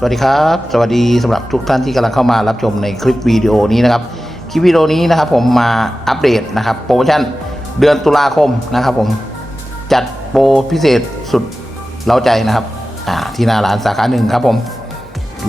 สวัสดีครับ สวัสดีสำหรับทุกท่านที่กำลังเข้ามารับชมในคลิปวิดีโอนี้นะครับ คลิปวิดีโอนี้นะครับผมมาอัปเดตนะครับโปรโมชั่นเดือนตุลาคมนะครับผมจัดโปรพิเศษสุดเล้าใจนะครับที่หน้าร้านสาขาหนึ่งครับผม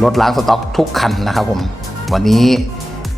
ลดล้างสต็อกทุกคันนะครับผมวันนี้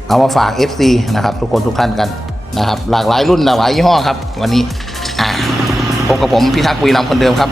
เอามาฝาก FC นะครับทุกคนทุกท่านกันนะครับหลากหลายรุ่นหลากหลายยี่ห้อครับ วันนี้อ่าพบกับผมพิทักษ์วีรัมคนเดิมครับ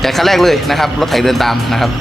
แต่ขั้นแรกเลยนะครับรถไถเดินตามนะครับ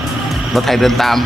รถไถเดินตาม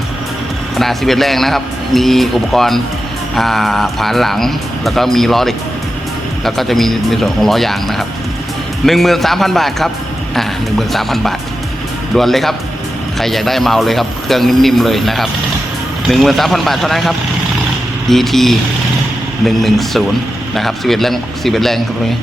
ขนาด11 แรงนะครับ มีอุปกรณ์อ่าผานหลัง แล้วก็มีล้อเหล็ก แล้วก็จะมีในส่วนของล้อยางนะครับ 13,000 บาทครับ อ่า 13,000 บาท ด่วนเลยครับ ใครอยากได้เมาเลยครับ เครื่องนิ่มๆเลยนะครับ 13,000 บาทเท่านั้นครับ DT 110 นะครับ 11 แรง 11 แรงครับตรงนี้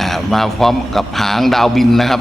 อ่า มาพร้อมกับหางดาวบินนะครับ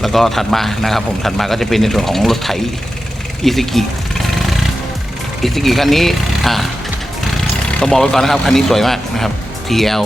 แล้วก็ถัดมานะครับผมถัดมาก็จะเป็นในส่วนของรถไถอิซิกิอิซิกิคันนี้อ่าต้องบอกไว้ก่อนนะครับคันนี้สวยมากนะครับ TL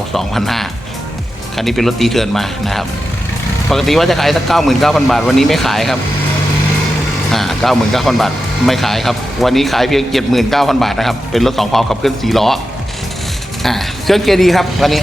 2005คันนี้เป็นรถตีเถื่อนมานะครับ ปกติว่าจะขายสัก 99,000 บาท วันนี้ไม่ขายครับอ่า99,000 บาทไม่ขายครับ วันนี้ขายเพียง 79,000 บาทนะครับ เป็นรถสองพาขับเคลื่อน4ล้ออ่าเครื่องเกียร์ดีครับคันนี้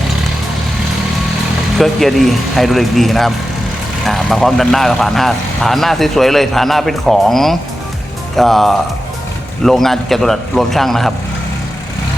เครื่องเกียร์ดีไฮดรอลิกดีนะครับ อ่ามาพร้อมด้านหน้ากับผ่านหน้าผ่านหน้าสวยๆเลยผ่านหน้าเป็นของอโรงงานจตุรัสรวมช่างนะครับ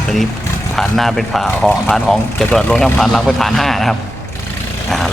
ตัวนี้ผ่านหน้าเป็นผ่าของผ่านของจตุรัสรวมช่างผ่านหลังเป็นผ่านห้านะครับ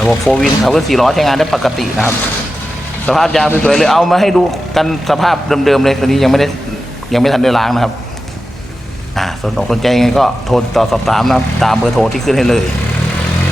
ระบบโฟวินเขาก็สี่ล้อใช้งานได้ปกตินะครับ สภาพยางสวยๆเลยเอามาให้ดูกันสภาพเดิมๆเลยตัวนี้ยังไม่ได้ยังไม่ทันได้ล้างนะครับ อ่าสนอกสนใจยังไงก็โทรต่อสอบถามนะครับ ตามเบอร์โทรที่ขึ้นให้เลย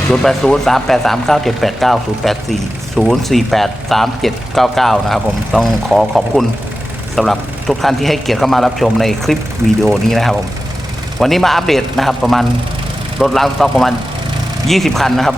0 8 0 3 8 3 9 7 8 9 0 8 4 0 4 8 3 7 9 9 นะครับผมต้องขอขอบคุณสำหรับทุกท่านที่ให้เกียรติเข้ามารับชมในคลิปวิดีโอนี้นะครับผม วันนี้มาอัปเดตนะครับประมาณรถล้างสต็อกประมาณ 20 คันนะครับ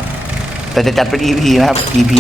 แต่จะจัดเป็น EP นะครับ EP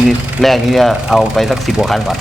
แรกนี้จะเอาไปสักสิบกว่าคันก่อน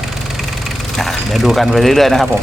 เดี๋ยวดูกันไปเรื่อยๆนะครับผม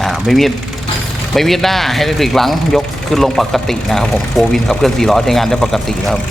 อ่าไม่มีไม่มีหน้าให้ดลิกหลังยกขึ้นลงปกตินะครับผมโฟวินขับเคลื่อนสี่ล้อใช้งานได้ปกตินะครับ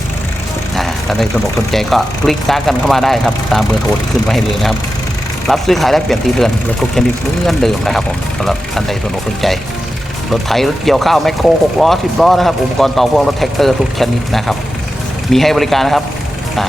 อ่าถ้าใครสนอกสนใจก็คลิกกากันเข้ามาได้ครับ ตามเบอร์โทรที่ขึ้นมาให้เลยนะครับ รับซื้อขายและเปลี่ยนตีเถือนรถทุกชนิดเหมือนเดิมนะครับผมสำหรับท่านใดสนอกสนใจ รถไถรถเกี่ยวข้าวแมคโครหกล้อสิบล้อนะครับอุปกรณ์ต่อพ่วงรถแท็กเตอร์ทุกชนิดนะครับ มีให้บริการนะครับอ่า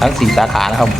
ทั้งสี่สาขานะครับ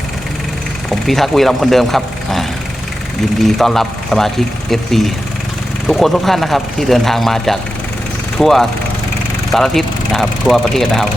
ผมพิทักษ์วีรัมคนเดิมครับอ่ายินดีต้อนรับสมาชิก FC ทุกคนทุกท่านนะครับ ที่เดินทางมาจากทั่วสารทิศนะครับ ทั่วประเทศนะครับ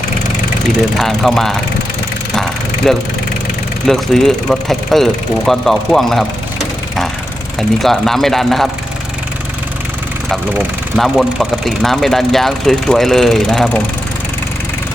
ที่เดินทางเข้ามาเลือกเลือกซื้อรถแท็กเตอร์อุปกรณ์ต่อพ่วงนะครับอ่าอันนี้ก็น้ำไม่ดันนะครับครับระบบน้ำวนปกติน้ำไม่ดันยางสวยๆเลยนะครับผม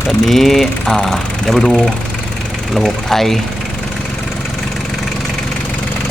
ตอนนี้อ่าเดี๋ยวไปดูระบบไอ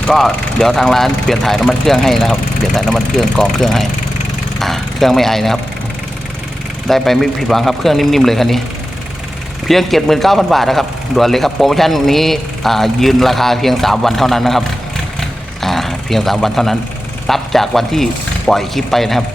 ก็เดี๋ยวทางร้านเปลี่ยนถ่ายน้ำมันเครื่องให้นะครับ เปลี่ยนถ่ายน้ำมันเครื่องกรองเครื่องให้ อ่า เครื่องไม่ไอนะครับ ได้ไปไม่ผิดหวังครับ เครื่องนิ่มๆเลยคันนี้ เพียงเจ็ดหมื่นเก้าพันบาทนะครับด่วนเลยครับโปรโมชั่นนี้ยืนราคาเพียงสามวันเท่านั้นนะครับเพียงสามวันเท่านั้นนับจากวันที่ปล่อยคลิปไปนะครับ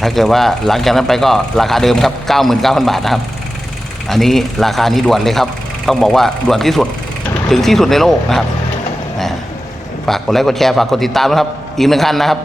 ถ้าเกิดว่าหลังจากนั้นไปก็ราคาเดิมครับเก้าหมื่นเก้าพันบาทนะครับ อันนี้ราคานี้ด่วนเลยครับ ต้องบอกว่าด่วนที่สุดถึงที่สุดในโลกนะครับฝากกดไลค์กดแชร์ฝากกดติดตามนะครับ อีกหนึ่งคันนะครับ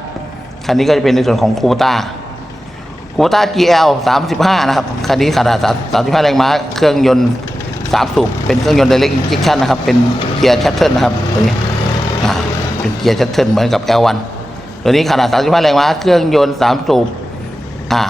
คันนี้ก็จะเป็นในส่วนของคูปต้า คูปต้า GL 35 นะครับ คันนี้ขนาด 35 แรงม้า เครื่องยนต์ 3 สูบ เป็นเครื่องยนต์ direct injection นะครับ เป็นเกียร์ชัตเทิลนะครับ ตัวนี้ อ่า เป็นเกียร์ชัตเทิลเหมือนกับ L1 ตัวนี้ขนาด 35 แรงม้า เครื่องยนต์ 3 สูบ อ่า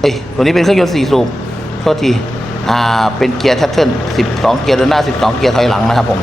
เอ้ย ตัวนี้เป็นเครื่องยนต์ 4 สูบ โทษที อ่า เป็นเกียร์ชัตเทิล 12 เกียร์เดินหน้า 12 เกียร์ถอยหลังนะครับผม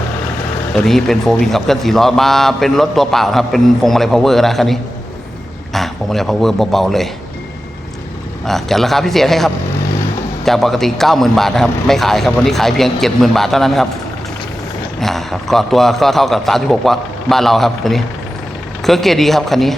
ตัวนี้เป็นโฟวินขับเคลื่อนสี่ล้อ มาเป็นรถตัวเปล่าครับ เป็นพวงมาลัยพาวเวอร์นะคันนี้ อ่า พวงมาลัยพาวเวอร์เบาๆเลย จัดราคาพิเศษให้ครับ จากปกติเก้าหมื่นบาทนะครับ ไม่ขายครับวันนี้ขายเพียงเจ็ดหมื่นบาทเท่านั้นครับอ่าครับก็ตัวก็เท่ากับสามสิบหกว่าบ้านเราครับตัวนี้ เครื่องเกียร์ดีครับคันนี้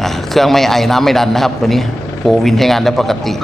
อ่าเครื่องไม่ไอน้ำไม่ดันนะครับ ตัวนี้โฟวินใช้งานได้ปกติ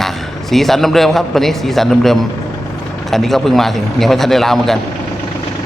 อ่าสีสันเดิมๆครับตัวนี้สีสันเดิมๆคันนี้ก็เพิ่งมาถึงยังไม่ทันได้ล้างเหมือนกัน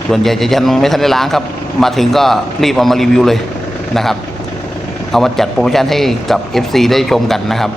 ส่วนใหญ่จะยังไม่ทันได้ล้างครับ มาถึงก็รีบเอามารีวิวเลยนะครับ เอามาจัดโปรโมชั่นให้กับ FC ได้ชมกันนะครับ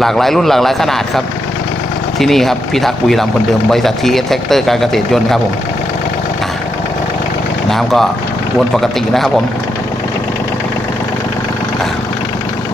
หลากหลายรุ่นหลากหลายขนาดครับ ที่นี่ครับพิทักษ์บุรีรัมย์คนเดิมบริษัททีเอสแท็กเตอร์การเกษตรยนต์ครับผมน้ำก็วนปกตินะครับผม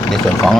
ในส่วนของ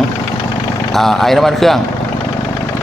อไอ้น้ำมันเครื่อง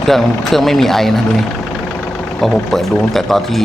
เครื่องเครื่องไม่มีไอนะดูนี่เพราะผมเปิดดูตั้งแต่ตอนที่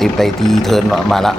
ติดไปตีเทินมาแล้ว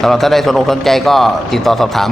สำหรับถ้าได้สนอกสนใจก็ติดต่อสอบถาม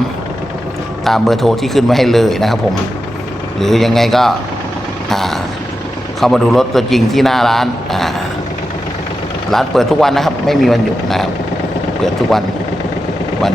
ตามเบอร์โทรที่ขึ้นไว้ให้เลยนะครับผม หรือยังไงก็เข้ามาดูรถตัวจริงที่หน้าร้านร้านเปิดทุกวันนะครับ ไม่มีวันหยุดนะครับ เปิดทุกวันวัน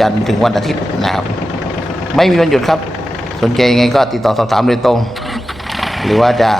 จันทร์ถึงวันอาทิตย์นะครับ ไม่มีวันหยุดครับ สนใจยังไงก็ติดต่อสอบถามโดยตรง หรือว่าจะ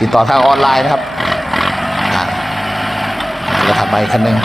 ติดต่อทางออนไลน์นะครับจะถัดไปคันหนึ่ง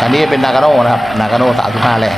คันนี้เป็นนากาโน่นะครับนากาโน่สามสิบห้าแรง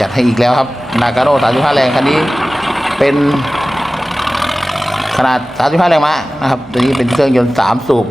จัดให้อีกแล้วครับนากาโน่สามสิบห้าแรงคันนี้เป็นขนาด 35 แรงม้านะครับ ตัวนี้เป็นเครื่องยนต์ 3 สูบ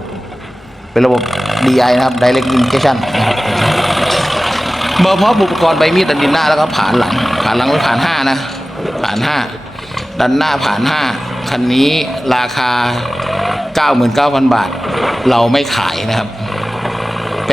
เป็นระบบ DI นะครับ Direct Injection นะครับมาพร้อมอุปกรณ์ใบมีดดันดินหน้าแล้วก็ผ่านหลัง ผ่านหลังไว้ผ่าน 5 นะ ผ่าน 5 ดันหน้าผ่าน 5 คันนี้ราคา 99,000 บาท เราไม่ขายนะครับ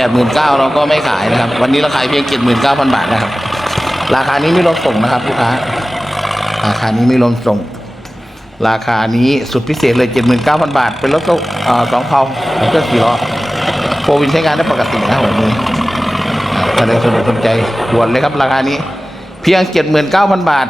89,000เราก็ไม่ขายนะครับ วันนี้เราขายเพียง 79,000 บาทนะครับ ราคานี้ไม่รวมส่งนะครับลูกค้า ราคานี้ไม่รวมส่ง ราคานี้สุดพิเศษเลย79,000บาท เป็นรถตู้เอ่อสองเพาเครื่องสี่ล้อโฟวินใช้งานได้ปกตินะครับผมนี่อ่าถ้าได้สนใจสนใจด่วนเลยครับ ราคานี้ เพียง79,000บาท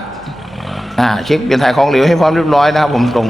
อ่า เช็คเปลี่ยนถ่ายของเหลวให้พร้อมเรียบร้อยนะครับ ผมส่ง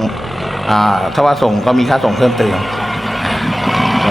อ่าถ้าว่าส่งก็มีค่าส่งเพิ่มเติม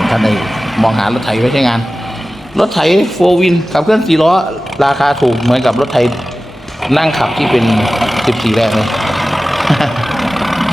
ท่านใดมองหารถไถไว้ใช้งาน รถไถโฟวินขับเคลื่อนสี่ล้อ ราคาถูกเหมือนกับรถไถนั่งขับที่เป็น14แรงเลย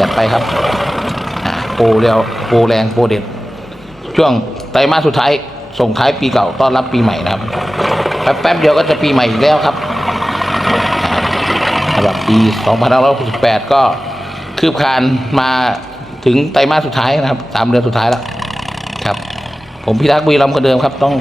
จัดไปครับโปรเรียวโปรแรงโปรเด็ด ช่วงไตรมาสสุดท้าย ส่งท้ายปีเก่าต้อนรับปีใหม่นะครับ แป๊บเดียวก็จะปีใหม่อีกแล้วครับอ่าสำหรับปี 2568 ก็คืบคลานมาถึงไตรมาสสุดท้ายนะครับสามเดือนสุดท้ายแล้ว ผมพิทักษ์บุรีรัมย์คนเดิมครับ ต้อง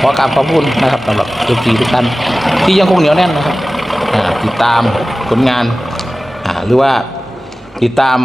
ขอกราบขอบคุณนะครับสำหรับทุกทีทุกท่านที่ยังคงเหนียวแน่นนะครับติดตามผลงานาหรือว่าติดตาม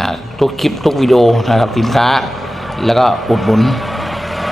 าทุกคลิปทุกวิดีโอนะครับสินค้า แล้วก็อุดหนุน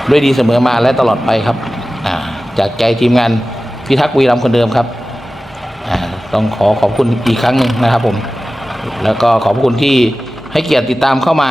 ด้วยดีเสมอมาและตลอดไปครับาจากใจทีมงานพิทักษ์วีรัมคนเดิมครับต้องขอขอบคุณอีกครั้งหนึ่งนะครับผม แล้วก็ขอบคุณที่ให้เกียรติติดตามเข้ามา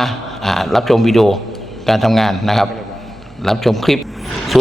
ารับชมวิดีโอการทำงานนะครับ รับชมคลิป 0803839789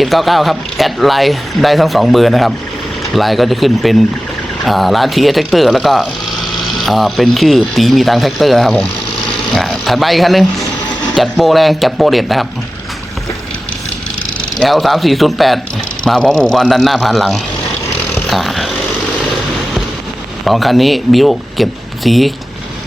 0840483799 ครับ แอดไลน์ได้ทั้งสองเบอร์นะครับไลน์ก็จะขึ้นเป็นร้านทีเอสแท็กเตอร์แล้วก็เป็นชื่อตีมีตังแท็กเตอร์นะครับผมถัดไปอีกคันนึง จัดโปรแรงจัดโปรเด็ดนะครับ L สามสี่ศูนย์แปดมาพร้อมอุปกรณ์ดันหน้าผ่านหลังอสองคันนี้บิวเก็บสี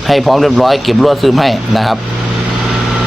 ให้พร้อมเรียบร้อยเก็บลวดซึมให้นะครับ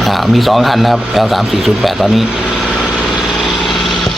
อ่า มีสองคันนะครับ L สามสี่ศูนย์แปดตอนนี้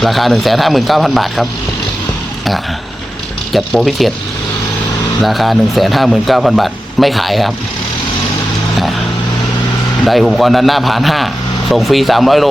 ราคาหนึ่งแสนห้าหมื่นเก้าพันบาทครับ อ่า จัดโปรพิเศษราคาหนึ่งแสนห้าหมื่นเก้าพันบาท ไม่ขายครับ อ่า ได้อุปกรณ์ดันหน้าผ่านห้าส่งฟรีสามร้อยโล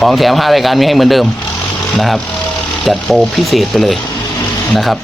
ของแถมห้ารายการมีให้เหมือนเดิมนะครับ จัดโปรพิเศษไปเลยนะครับ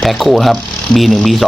แพ็คคู่ครับ B1 B2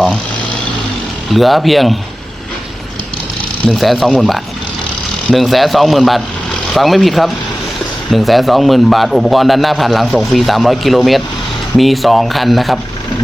เหลือเพียงหนึ่งแสนสองหมื่นบาทหนึ่งแสนสองหมื่นบาท ฟังไม่ผิดครับหนึ่งแสนสองหมื่นบาท อุปกรณ์ดันหน้าผ่านหลังส่งฟรีสามร้อยกิโลเมตร มีสองคันนะครับ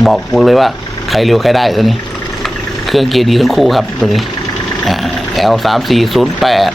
บอกเลยว่าใครเร็วใครได้ตัวนี้ เครื่องเกียร์ดีทั้งคู่ครับตัวนี้อ่า L สามสี่ศูนย์แปด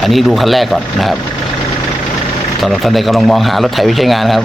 อันนี้ดูคันแรกก่อนนะครับสำหรับท่านใดกำลังมองหารถไถไว้ใช้งานครับ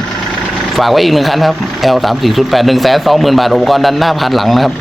ฝากไว้อีกหนึ่งคันครับ L สามสี่ศูนย์แปดหนึ่งแสนสองหมื่นบาทอุปกรณ์ดันหน้าผ่านหลังนะครับ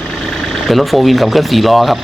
เป็นรถโฟวินขับเคลื่อนสี่ล้อครับ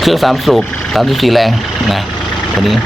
เครื่องสามสูบสามสิบสี่แรงนะตัวนี้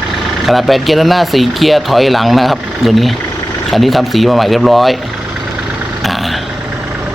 ขนาดแปดเกียร์ด้านหน้าสี่เกียร์ถอยหลังนะครับ ตัวนี้คันนี้ทำสีมาใหม่เรียบร้อยอ่า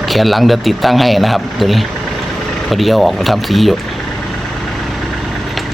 แขนหลังเดี๋ยวติดตั้งให้นะครับ ตัวนี้ พอดีเอาออกมาทำสีอยู่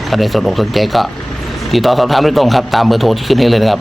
ถ้าใดสนอกสนใจก็ติดต่อสอบถามโดยตรงครับ ตามเบอร์โทรที่ขึ้นให้เลยนะครับ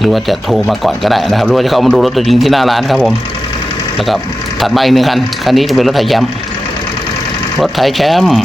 หรือว่าจะโทรมาก่อนก็ได้นะครับ หรือว่าจะเข้ามาดูรถตัวจริงที่หน้าร้านครับผม แล้วก็ถัดมาอีกหนึ่งคัน คันนี้จะเป็นรถไถแชมป์ รถไถแชมป์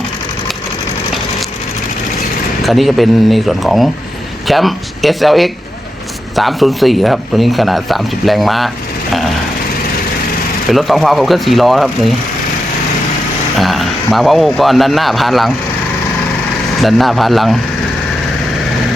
คันนี้จะเป็นในส่วนของแชมป์ SLX 304 นะครับ ตัวนี้ขนาด 30 แรงม้าอ่าเป็นรถสองพาขับเคลื่อนสี่ล้อครับตัวนี้อ่มาพร้อมอุปกรณ์ด้านหน้าพานหลัง ด้านหน้าพานหลัง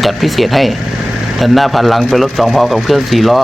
จัดพิเศษให้ ด้านหน้าพันหลังเป็นรถสองพอกับเครื่องสี่ล้อ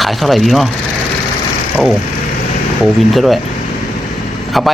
ขายเท่าไหร่ดีเนาะ โอ้โหวินซะด้วย เอาไป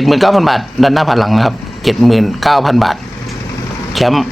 จ็ดหมื่นเก้าพันบาทด้านหน้าพันหลังนะครับเจ็ดหมื่นเก้าพันบาท แชมป์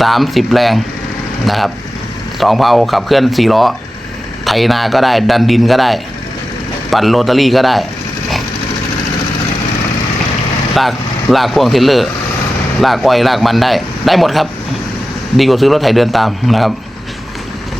สามสิบแรงนะครับสองเพาขับเคลื่อนสี่ล้อ ไถนาก็ได้ ดันดินก็ได้ ปั่นโรตารี่ก็ได้ ลากลากพ่วงเทเลอร์ ลากอ้อยลากมันได้ ได้หมดครับ ดีกว่าซื้อรถไถเดินตามนะครับ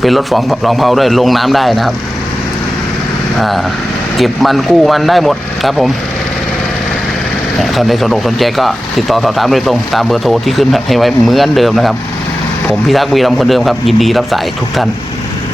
เป็นรถสองรองเพาด้วยลงน้ำได้นะครับ อ่า เก็บมันกู้มันได้หมดครับผม ท่านใดสนอกสนใจก็ติดต่อสอบถามโดยตรงตามเบอร์โทรที่ขึ้นให้ไว้เหมือนเดิมนะครับ ผมพิทักษ์วีรำคนเดิมครับ ยินดีรับสายทุกท่าน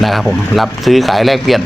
นะครับ ผมรับซื้อขายแลกเปลี่ยน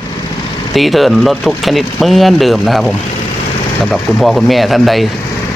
ตีเทิร์นรถทุกชนิดเหมือนเดิมนะครับ ผมสำหรับคุณพ่อคุณแม่ท่านใด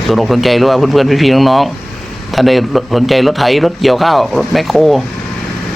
สนอกสนใจหรือว่าเพื่อนๆพี่ๆน้องๆท่านใดสนใจรถไถรถเกี่ยวข้าวรถแมคโคร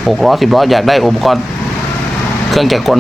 หกล้อสิบล้ออยากได้อุปกรณ์ เครื่องจักรกล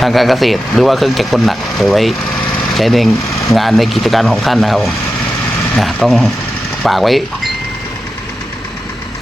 ทางการเกษตร หรือว่าเครื่องจักรกลหนักไปไว้ใช้ในงานในกิจการของท่านนะครับผม อ่าต้องฝากไว้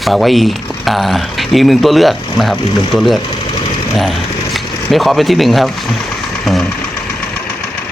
ฝากไว้อีกอ่า อีกหนึ่งตัวเลือกนะครับ อีกหนึ่งตัวเลือกอ่าไม่ขอเป็นที่หนึ่งครับ อืม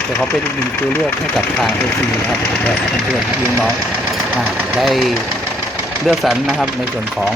จะขอเป็นอีกหนึ่งตัวเลือกให้กับทางเอซีนะครับและเพื่อนๆพี่น้องอ่าได้เลือกสรรนะครับ ในส่วนของ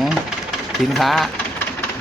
สินค้า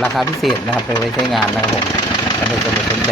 ราคาพิเศษนะครับ ไปไว้ใช้งานนะครับผมถ้าใครสนใจ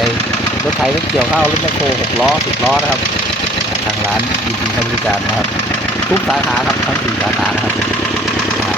รถไถรถเกี่ยวข้าวรถแมคโครหกล้อสิบล้อนะครับ ทางร้านยินดีให้บริการนะครับ ทุกสาขาครับทั้งสี่สาขานะครับอ่า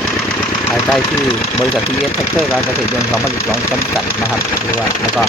ภายใต้ชื่อบริษัททีเอสแท็กเตอร์การเกษตรยนต์สองพันสิบสองจำกัดนะครับหรือว่าแล้วก็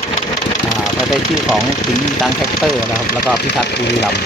อ่าภายใต้ชื่อของสีตังแท็กเตอร์นะครับ แล้วก็พิทักษ์บุรีรัมย์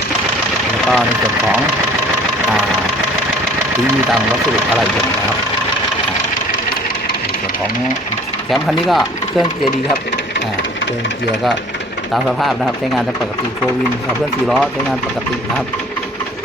แล้วก็ในส่วนของสีมีตังวัสดุอะไรอยนต์นะครับในส่วนของแคมป์คันนี้ก็เครื่องเกียร์ดีครับเครื่องเกียร์ก็ตามสภาพนะครับ ใช้งานได้ปกติโฟวินขับเคลื่อนสี่ล้อใช้งานปกตินะครับ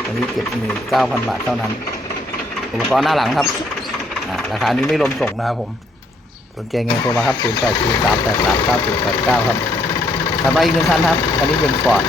อันนี้เจ็ดหมื่นเก้าพันบาทเท่านั้น อุปกรณ์หน้าหลังครับ อ่า ราคานี้ไม่รวมส่งนะครับผม สนใจไงโทรมาครับ0 8 0 3 8 3 9 0 8 9ครับถัดมาอีกหนึ่งคันครับ อันนี้เป็นฟอร์ด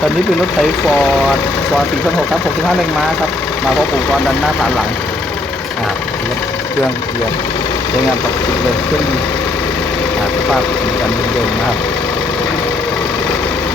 ตอนนี้เป็นรถไถฟอร์ดฟอร์ด4 6 0ครับ65แรงม้าครับ มาพร้อมอุปกรณ์ดันหน้าผ่านหลัง อ่า เครื่องเกียร์ใช้งานปกติเลยเครื่องอ่าสภาพเหมือนกันเดิมนะครับ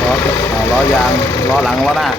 ล้อล้อยางล้อหลังล้อหน้า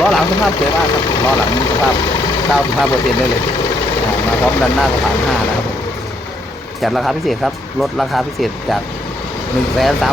ล้อหลังสภาพสวยมากครับล้อหลังสภาพ95เปอร์เซ็นต์ได้เลยมาพร้อมดันหน้าสะพาน5นะครับผมจัดราคาพิเศษครับลดราคาพิเศษจาก1 3 9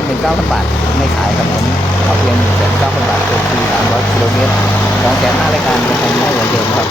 0 0 0บาทไม่ขายครับผมเอาเพียง1 9 0 0 0บาทเป็นฟรี300กิโลเมตร2แสนห้ารายการยังคงไม่เหมือนเดิมครับ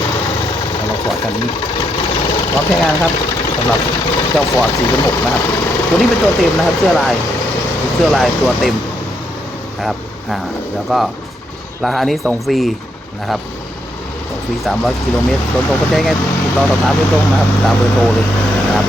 สำหรับฟอร์ดคันนี้พร้อมใช้งานครับสำหรับเจ้าฟอร์ด4.6นะครับ ตัวนี้เป็นตัวเต็มนะครับ เสื้อลายเสื้อลายตัวเต็มนะครับอ่าแล้วก็ ราคานี้ส่งฟรีนะครับส่งฟรี300กิโลเมตรตรงตรงก็ได้ไงติดต่อสอบถามโดยตรงนะครับตามเบอร์โทรเลยนะครับ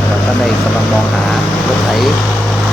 สำหรับท่านใดกำลังมองหารถไถ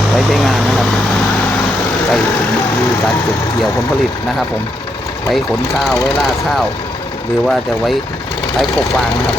ไว้ใช้งานนะครับใกล้ถึงฤดูการเก็บเกี่ยวผลผลิตนะครับ ผมไว้ขนข้าวไว้ล่าข้าว หรือว่าจะไว้ไว้กบฟางนะครับ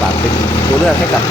ฝากเป็นตัวเลือกให้กับ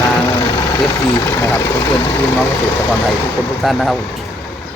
ทาง FG นะครับเพื่อนๆพี่น้องเกษตรกรไทยทุกคนทุกท่านนะครับ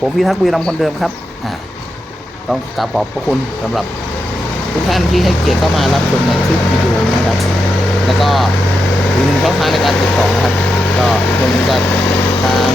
ผมพี่ทักษ์บุรีรัมคนเดิมครับอ่า ต้องกราบขอบพระคุณสำหรับทุกท่านที่ให้เกียรติเข้ามารับชมในคลิปวิดีโอนะครับ แล้วก็อีกหนึ่งช่องทางในการติดต่อนะครับ ก็ตรงนี้ก็ทาง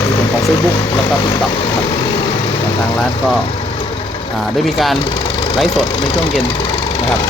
ในส่วนของ Facebook แล้วก็ TikTok ครับทางร้านก็ได้มีการไลฟ์สดในช่วงเย็นนะครับ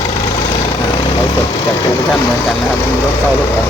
อ่าไลฟ์สดจากโปรโมชั่นเหมือนกันนะครับมีรถเข้ารถออก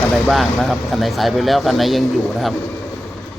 คันใดบ้างนะครับคันไหนขายไปแล้วคันไหนยังอยู่นะครับ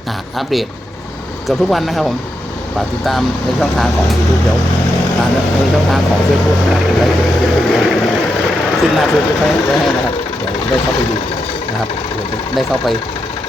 อ่าอัปเดตเกือบทุกวันนะครับผม ฝากติดตามในช่องทางของ YouTube เดี๋ยวทางในช่องทางของ Facebook นะครับไลฟ์สดขึ้นหน้า Facebook ให้ไว้ให้นะครับเดี๋ยวได้เข้าไปดูนะครับเดี๋ยวได้เข้าไป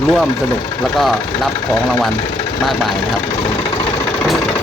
ร่วมสนุกแล้วก็รับของรางวัลมากมายนะครับ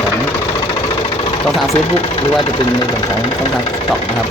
ของช่องทาง Facebook หรือว่าจะเป็นในส่วนของช่องทาง TikTok นะครับ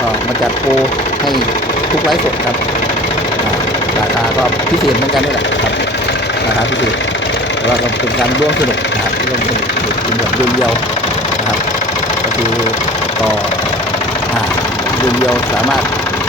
ก็มาจัดโปรให้ทุกไลฟ์สดครับอ่าราคาก็พิเศษเหมือนกันนี่แหละครับราคาพิเศษ แล้วก็เป็นการร่วมสนุกนะครับร่วมสนุกเป็นแบบเดียวๆนะครับก็คือต่ออ่าเดียวๆสามารถ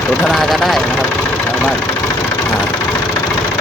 สนทนากันได้นะครับ สามารถอ่า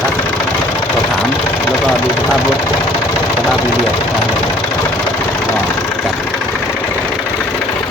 ทักสอบถามแล้วก็ดูสภาพรถสภาพวิดีโอนะครับก็จัด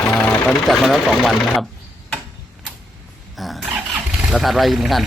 อ่าตอนนี้จัดมาแล้วสองวันนะครับอ่าแล้วถัดไปอีกหนึ่งคัน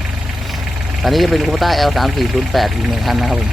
คันนี้จะเป็นคูปต้า L 3 4 0 8อีกหนึ่งคันนะครับผม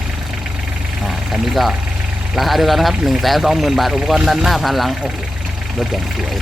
อันนี้ก็ราคาเดียวกันนะครับหนึ่งแสนสองหมื่นบาท อุปกรณ์ด้านหน้าผ่านหลัง โอ้โหรถอย่างสวย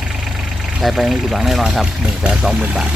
ได้ไปไม่ผิดหวังแน่นอนครับหนึ่งแสนสองหมื่นบาท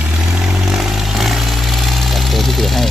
จัดโปรพิเศษให้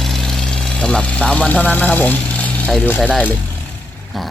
สำหรับสามวันเท่านั้นนะครับ ผม ใครดูใครได้เลยอ่า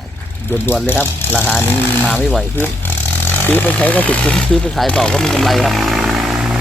ด่วนๆเลยครับ ราคานี้มาไม่ไหวซื้อซื้อไปใช้ก็สุดคุ้มซื้อไปขายต่อก็มีกำไรครับ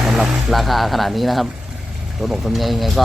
สำหรับราคาขนาดนี้นะครับรถหนกทำไงยังไงก็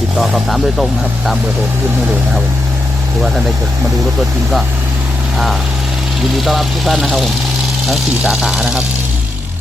ติดต่อสอบถามโดยตรงนะครับ ตามเบอร์โทรที่ขึ้นให้เลยนะครับผม รือว่าท่านใดจะมาดูรถตัวจริงก็ อ่ายินดีต้อนรับทุกท่านนะครับผมทั้งสี่สาขานะครับ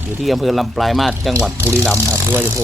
อยู่ที่อำเภอลำปลายมาศจังหวัดบุรีรัมย์ครับหรือว่าจะโทร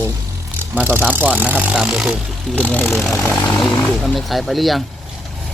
มาสอบถามก่อนนะครับ ตามเบอร์โทรที่ขึ้นไว้ให้เลยนะครับว่าอันนี้ยังอยู่ท่านได้ขายไปหรือยัง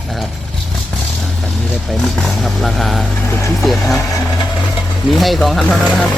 นะครับอันนี้ได้ไปม่ผิดหวังครับ ราคาสุดพิเศษนะครับ มีให้สองคันเท่านั้นนะครับ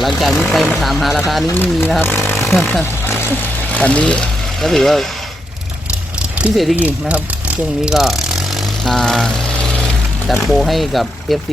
หลังจากนี้ไปมาถามหาราคานี้ไม่มีนะครับคันนี้ก็ถือว่าพิเศษจริงๆนะครับ ช่วงนี้ก็ จัดโปรให้กับ FC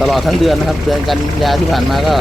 ตลอดทั้งเดือนนะครับ เดือนกันยาที่ผ่านมาก็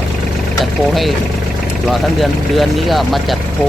จัดโปรให้ตลอดทั้งเดือนเดือนนี้ก็มาจัดโปร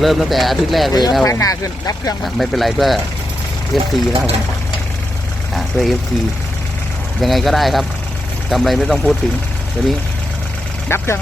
เริ่มตั้งแต่อาทิตย์แรกเลยนะครับผพัมนหน้าขึ้นรับเครื่องอะไม่เป็นไรเพื่อ FC นะครับผมอะเพื่อ FC ยังไงก็ได้ครับกำไรไม่ต้องพูดถึงเดี๋ยวนี้รับเครื่อง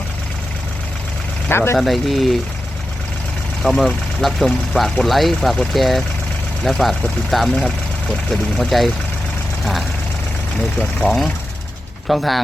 สำรับหรับเลยท่านใดที่เข้ามารับชมฝากกดไลค์ฝากกดแชร์ และฝากกดติดตามนะครับ กดกระดิ่งหัวใจในส่วนของช่องทาง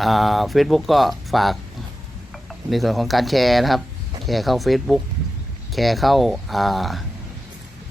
อ่า Facebook ก็ฝากในส่วนของการแชร์นะครับ แชร์เข้า Facebook แชร์เข้า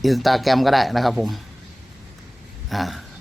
อินสตาแกรมก็ได้นะครับผม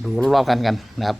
ดูรอบๆกันกันนะครับ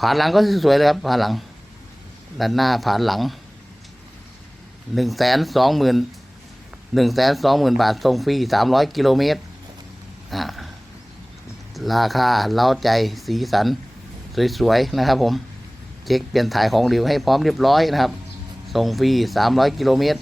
ผ่านหลังก็สวยๆเลยครับผ่านหลัง ด้านหน้าผ่านหลังหนึ่งแสนสองหมื่นหนึ่งแสนสองหมื่นบาทส่งฟรีสามร้อยกิโลเมตร ราคาเล้าใจสีสันสวยๆนะครับผม เช็คเปลี่ยนถ่ายของเหลวให้พร้อมเรียบร้อยนะครับส่งฟรีสามร้อยกิโลเมตร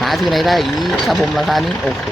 หาที่ไหนได้อีกครับผมราคานี้โอ้โห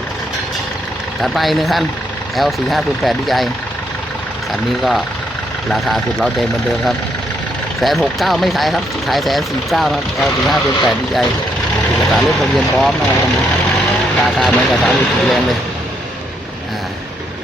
ถัดไปหนึ่งคัน L 4 5 0 8 DI คันนี้ก็ราคาสุดเล้าใจเหมือนเดิมครับแสนหกเก้าไม่ขายครับ ขายแสนสี่เก้าครับ L สี่ห้าเป็นแปดดีใจเอกสารเลขทะเบียนพร้อมนะครับราคาเหมือนกับสามสีแดงเลย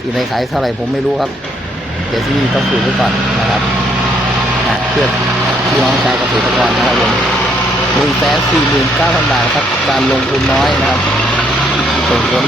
ที่ในขายเท่าไหร่ผมไม่รู้ครับแต่ที่นี่ต้องสูงไว้ก่อนนะครับอ่าเพื่อพี่น้องชาวเกษตรกรนะครับผมหนึ่งแสนสี่หมื่นเก้าพันบาทครับการลงทุนน้อยนะครับส่งผล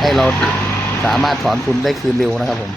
ให้เราสามารถถอนทุนได้คืนเร็วนะครับ ผม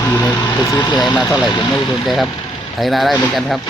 ที่ไปซื้อที่ไหนมาเท่าไหร่ผมไม่สนใจครับไถนาได้เหมือนกันครับ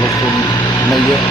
ลงทุนไม่เยอะ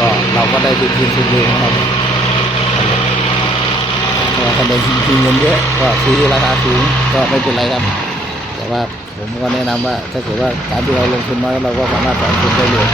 ก็เราก็ได้คืนคืนทุนเร็วนะครับ ถ้าว่าท่านใดมีเงินเยอะก็ซื้อราคาสูงก็ไม่เป็นไรครับ แต่ว่าผมก็แนะนำว่าถ้าเกิดว่าการที่เราลงทุนน้อยเราก็สามารถถอนทุนได้เร็ว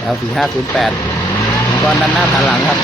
แล้วสี่ห้าศูนย์แปดอุปกรณ์ด้านหน้าผ่านหลังครับ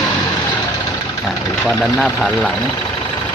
อุปกรณ์ด้านหน้าผ่านหลัง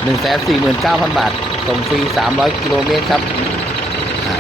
หนึ่งแสนสี่หมื่นเก้าพันบาทส่งฟรีสามร้อยกิโลเมตรครับ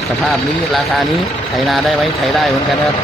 สภาพนี้ราคานี้ไถนาได้ไหมไถได้เหมือนกันครับ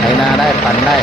ไถนาได้ปั่นได้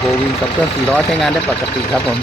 โบวินกับเครื่องสี่ล้อใช้งานได้ปกติครับผม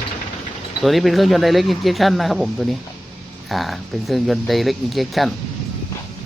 ตัวนี้เป็นเครื่องยนต์ direct injection นะครับผมตัวนี้ อ่า เป็นเครื่องยนต์ direct injection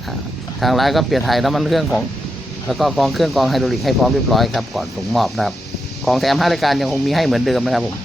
อ่าทางร้านก็เปลี่ยนถ่ายน้ำมันเครื่องของ แล้วก็กองเครื่องกองไฮดรอลิกให้พร้อมเรียบร้อยครับก่อนส่งมอบนะครับ ของแถมห้ารายการยังคงมีให้เหมือนเดิมนะครับผม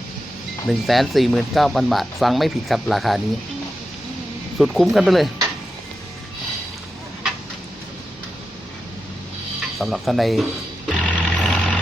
หนึ่งแสนสี่หมื่นเก้าพันบาท ฟังไม่ผิดครับราคานี้ สุดคุ้มกันไปเลยสำหรับท่านใน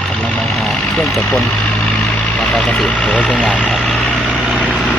กำลังมองหา เครื่องจักรกลมาการเกษตรหรือว่าใช้งานนะครับ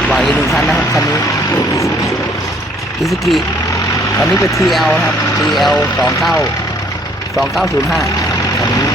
วางอีกหนึ่งคันนะครับคันนี้อิซุกิคันนี้เป็น TL นะครับ TL สองเก้าสองเก้าศูนย์ห้าคันนี้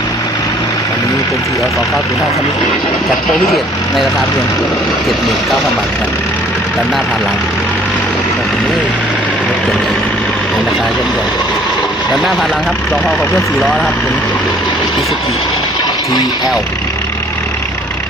คันนี้เป็น TL 2905คันนี้จัดโปรพิเศษในราคาเพียง79,000บาทครับด้านหน้าผ่านหลังแบบนี้รถเก่งเลยในราคาเช่นเดียวด้านหน้าผ่านหลังครับสองพอของเครื่อง4ล้อนะครับเป็น Isuzu TL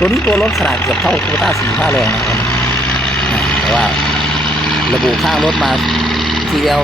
ตัวนี้ตัวรถขนาดเกือบเท่าโคต้า4 5แรงนะครับแต่ว่าระบุข้างรถมา TL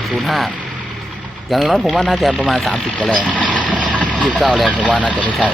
2905อย่างน้อยผมว่าน่าจะประมาณ30กว่าแรงยี่สิบเก้าแรงผมว่าน่าจะไม่ใช่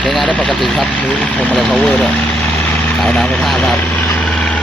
ใช้งานได้ปกติครับมีพวงมาลัย power ด้วยสายน้ำสภาครับ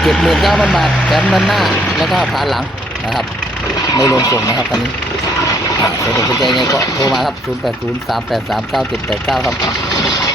เจ็ดหมื่นเก้าพันบาทแถมด้านหน้าแล้วก็ผ่านหลังนะครับไม่รวมส่งนะครับคันนี้สนใจยังไงก็โทรมาครับ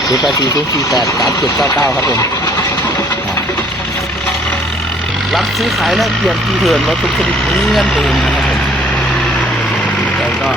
0 8 0 3 8 3 9 7 8 9ครับ0 8 4 0 4 8 3 7 9 9ครับผมรับซื้อขายและเปลี่ยนที่เถื่อนรถทุกชนิดนี้เงินเองนะครับผมใจก็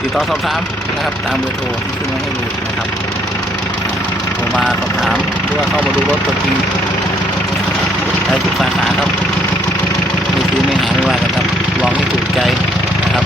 ติดต่อสอบถามนะครับ ตามเบอร์โทรที่ขึ้นมาให้ดูนะครับโทรมาสอบถามหรือว่าเข้ามาดูรถตัวจริงได้ทุกสาขาครับไม่ซื้อไม่หาไม่ว่ากันครับลองให้ถูกใจนะครับ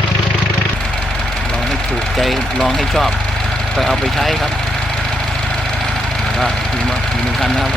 ลองให้ถูกใจลองให้ชอบก็เอาไปใช้ครับ ก็ทีมาทีหนึ่งคันนะครับ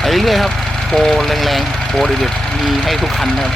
ไปเรื่อยๆครับโปรแรงๆโปรเด็ดๆมีให้ทุกคันนะครับ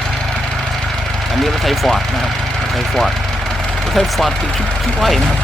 อันนี้รถไฟฟอร์ดนะครับรถไฟฟอร์ดรถไฟฟอร์ดติดชุดขี้อ้อยนะครับ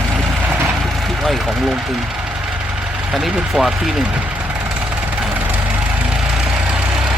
ขี้อ้อยของโรงกลึงอันนี้เป็นฟอร์ดที่หนึ่ง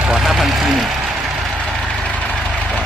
ฟอร์ดห้าพันทีหนึ่งก่อน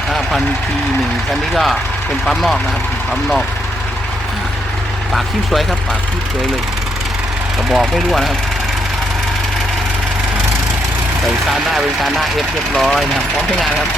5,000ทีหนึ่งคันนี้ก็เป็นปั๊มนอกนะครับปั๊มนอก ปากคีบสวยครับ ปากคีบสวยเลย กระบอกไม่รั่วนะครับใส่ซาน่าเป็นซาน่าเอฟเรียบร้อยนะครับพร้อมใช้งานครับ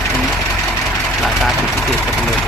ราคาถูกพิเศษกันไปเลย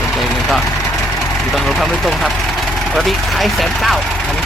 สนใจเลยก็อยู่ตรงรถทำไม่ตรงครับปกติขายแสนเก้าอันนี้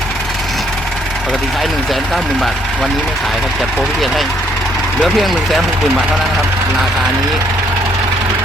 ปกติขายหนึ่งแสนเก้าหมื่นบาท วันนี้ไม่ขายครับจัดโปรพิเศษให้เหลือเพียงหนึ่งแสนหกหมื่นบาทเท่านั้นครับ ราคานี้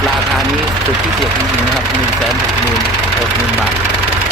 ราคานี้สุดพิเศษจริงๆนะครับหนึ่งแสนหกหมื่นหกหมื่นบาท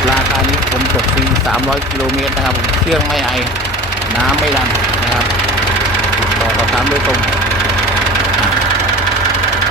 ราคานี้ผมจบฟรีสามร้อยกิโลเมตรนะครับผมเครื่องไม่ไอ น้ำไม่ดันนะครับต่อสอบถามโดยตรง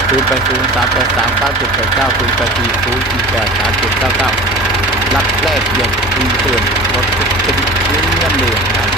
ศูนย์แปดศูนย์สามแปดสามเก้าเจ็ดแปดเก้าศูนย์แปสี่ศูนย์สี่แปดสามเจ็ดเก้าเก้ารับแรกเปลี่ยนฟรีเตือนรถทุกชนิดเงื่อนเลยนะครับ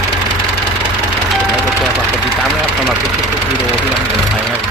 แล้วก็แชร์ฝากกดติดตามนะครับสำหรับคลิปทุกวิดีโอที่เราเห็นไปครับ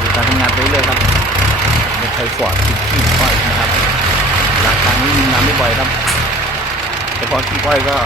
ดูการทำงานไปเรื่อยครับในไทยฟอร์ดที่ขี้อ้อยนะครับ ราคานี้มีน้ำไม่บ่อยครับเฉพาะขี้อ้อยก็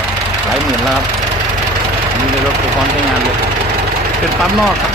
หลายหมื่นแล้วครับอันนี้ในรถอุปกรณ์ใช้งานเลยเป็นปั๊มนอกครับ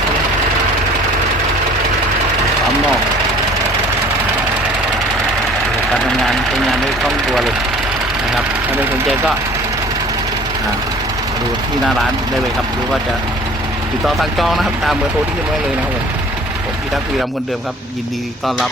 ปั๊มนอกการทำงานใช้งานได้คล่องตัวเลยนะครับถ้าได้สนใจก็อ่ามาดูที่หน้าร้านได้เลยครับหรือว่าจะติดต่อสั่งจองนะครับ ตามเบอร์โทรที่ขึ้นไว้เลยนะครับผมผมพี่ทักษ์วีรำคนเดิมครับ ยินดีต้อนรับ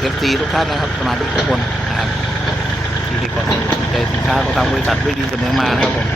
เอฟซีทุกท่านนะครับสมาชิกทุกคน นะครับที่ให้ามสนใจสินค้าของทางบริษัทด้วยดีเสมอมานะครับผม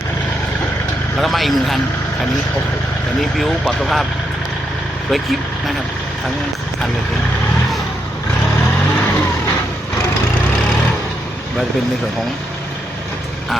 แล้วก็มาอีกหนึ่งคันคันนี้โอ้โหคันนี้บิวปลอดสภาพสวยกิ๊บนะครับ ทั้งคันเลยทีมันจะเป็นในส่วนของ อ่า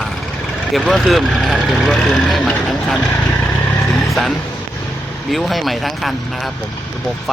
เก็บรั่วซึมนะครับเก็บรั่วซึมให้ใหม่ทั้งคันสีสันบิวให้ใหม่ทั้งคันนะครับ ผมระบบไฟ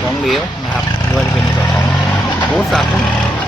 ของเหลวนะครับไม่ว่าจะเป็นในส่วนของบูสลัก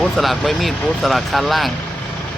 บูธสลักใบมีดบูธสลักคันล่าง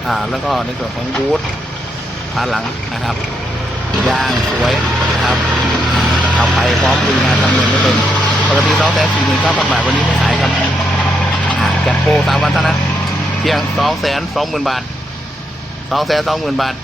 อ่า แล้วก็ในส่วนของบูธผ่าหลังนะครับยางสวยนะครับเอาไปพร้อมดูงานทำเงินได้เลยปกติสองแสนสี่หมื่นเก้าพันบาทวันนี้ไม่ขายครับอ่าจัดโปรสามวันเท่านั้นเพียงสองแสนสองหมื่นบาทสองแสนสองหมื่นบาท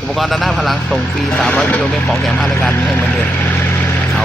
อุปกรณ์ด้านหน้าพลังส่งฟรี300กิโลเมตรของแถม5รายการนี้ให้เหมือนเดิมเอา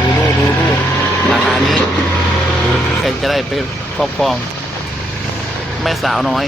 ดูดูดูดูราคานี้ ใครจะได้ไปครอบครอง แม่สาวน้อย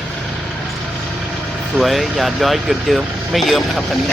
สวยหยาดย้อยเกินเจิมไม่เยิ้มนะครับคันนี้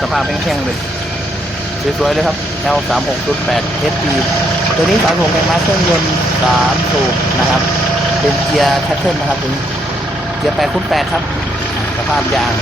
สภาพแข็งๆเลย สวยๆเลยครับ L 3 6 8 SP ตัวนี้สารผมเป็นมาเครื่องยนต์3สูบนะครับ เป็นเกียร์แคทเทิลนะครับตัวนี้เกียร์8คูณ8ครับ สภาพยาง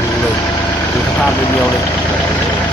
ดูเลยดูสภาพเรียวเลย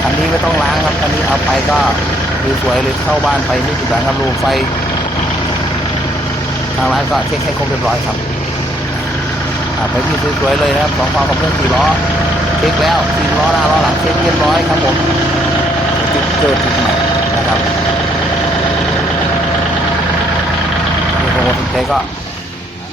คันนี้ไม่ต้องล้างครับคันนี้เอาไปก็ดูสวยเลยเข้าบ้านไปไม่ผิดหวังครับรูไฟ ทางร้านก็เช็คให้ครบเรียบร้อยครับอ่าไปที่สวยๆเลยนะครับสองฟองกับเครื่องสี่ล้อเช็คแล้วสี่ล้อหน้าล้อหลังเช็คเรียบร้อยครับผมติดเกิดติดใหม่นะครับมีโทรสนใจก็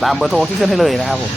ตามเบอร์โทรที่ขึ้นให้เลยนะครับผม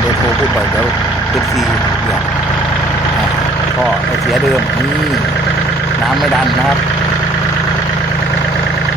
เบอร์โทรพูดบ่อยเดี๋ยวเป็นฟรีอย่างก็ไอเสียเดิมนี่น้ำไม่ดันนะครับ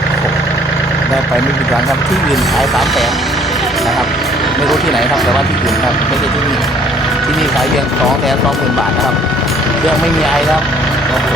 โอ้โห ได้ไปไม่ผิดหวังครับที่อื่นขายสามแสนนะครับ ไม่รู้ที่ไหนครับแต่ว่าที่อื่นครับไม่ใช่ที่นี่ที่นี่ขายเพียงสองแสนสองหมื่นบาทนะครับเครื่องไม่มีไอครับโอ้โห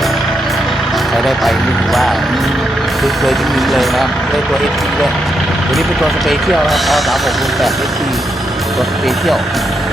ใครได้ไปนี่ถือว่าคือเคยที่มีเลยนะครับได้ตัวเอฟซีด้วยตัวนี้เป็นตัวสเปเชียลนะครับเอาสามหกคูณแปดเอฟซีตัวสเปเชียล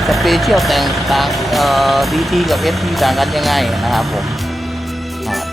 สเปเชียลแต่งต่างเอ่อดีทีกับเอทีต่างกันยังไงนะครับผม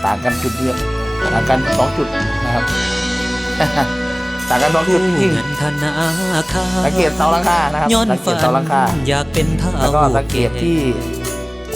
ต่างกันจุดเดียวต่างกันสองจุดนะครับ ต่างกันสองจุดจริงเงินธนาคารสังเกตเสาหลังคานะครับย้อนสังเกฝัตนเสาหลังคาอยากเป็นเท่าแล้วก็สังเกตที่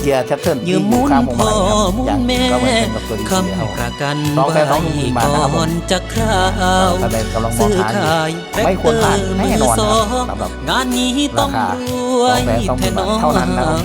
เกียร์ชัตเทิลยืที่มอหมุยู่นข้างพวงพ่มาอลัยครับหมุอย่างนแม่ก็เหมือนกับตัวดีเดียวคำประกันสองแสนสองมื่นบานะครับผมก่อนจะคราวแสดงกำลังมองซื้อหาอยู่ขายไม่ควรพลาดแน่นอนนะครับสำหรับงานนี้ต้องราคารวยสองแสนสองมื่นบาทเท่านั้นนะครับ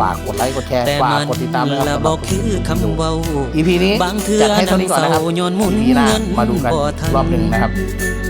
ฝากกดไลค์กดแชร์ฝากกดติดตามนะครับสำหบรัอบกคือคำเว้า EP นี้จัดให้เท่านี้ก่อนนะครับอนหมุน EP หน้ามาดูกันรอบหนึ่งนะครับ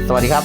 สวัสดีครับ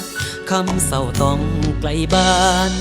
คำเศร้าต้องไกลบ้าน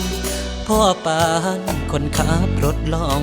พ่อปานคนขับรถล่อง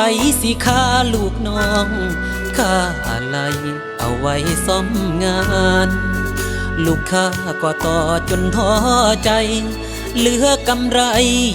ใส่สีขาลูกน้องค่าอะไรเอาไว้ซ่อมงาน ลูกค้าก็ต่อจนท้อใจ เหลือกำไร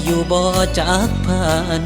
อยู่บ่จากผ่าน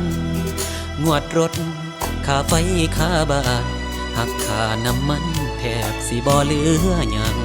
งวดรถค่าไฟค่าบานหักค่าน้ำมันแทบสิบ่เหลือหยัง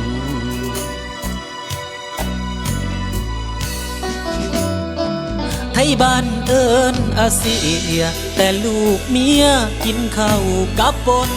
ยบ้านเอิญอาเซีย แต่ลูกเมียกินข้าวกับปน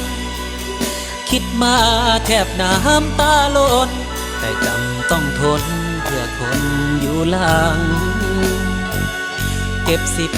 คิดมาแทบน้ำตาล่นแต่จำต้องทนเพื่อคนอยู่หลัง เก็บสิบ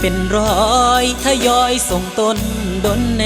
เป็นร้อยทยอยส่งตนดนแน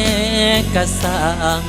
กระสร้าง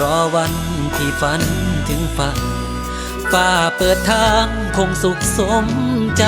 รอวันที่ฝันถึงฝันฟ้าเปิดทางคงสุขสมใจ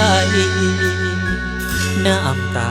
น้ำตา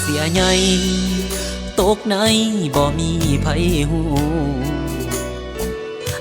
เสียใหญ่ตกในบ่มีไผหู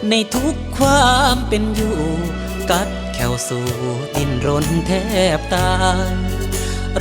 ในทุกความเป็นอยู่ กัดแขวสู่ดินรนแทบตาย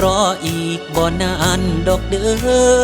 รออีกบ่นานดอกเด้อ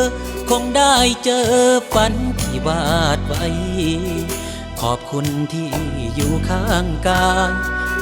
คงได้เจอฝันที่วาดไว้ ขอบคุณที่อยู่ข้างกาย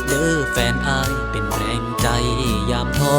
เด้อแฟนอายเป็นแรง ยามท้อ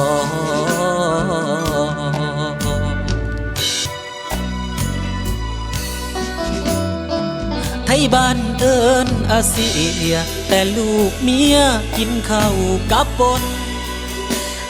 ไทยบ้านเอิญอาเซีย แต่ลูกเมียกินข้าวกับปน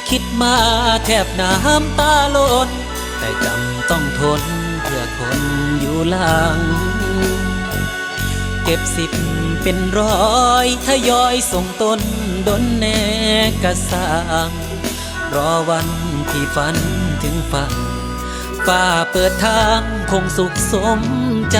คิดมาแทบน้ำตาล่นแต่จำต้องทนเพื่อคนอยู่หลัง เก็บสิบ เป็นร้อยทยอยส่งต้นดนแนกระสร้างรอวันที่ฝันถึงฝันฟ้าเปิดทางคงสุขสมใจ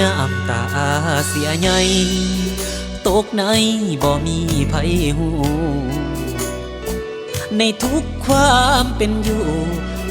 น้ำตาเสียใหญ่ตกในบ่มีไผหูในทุกความเป็นอยู่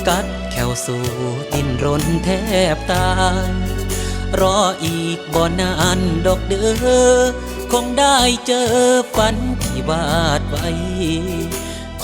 กัดแขวสู่ดินรนแทบตาย รออีกบ่นานดอกเด้อคงได้เจอฝันที่วาดไว้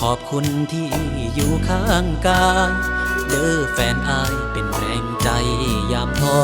ขอบคุณที่อยู่ข้างกายเด้อแฟนอายเป็นแรงใจยามท้อ